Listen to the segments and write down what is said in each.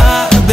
AD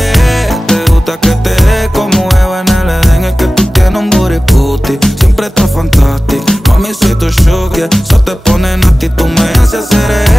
Te gusta que te dé como Eva en el Edén. Es que tú tienes un booty Siempre estás fantástico. Mami, soy tu show, Eso te pone a ti, tú me haces hacer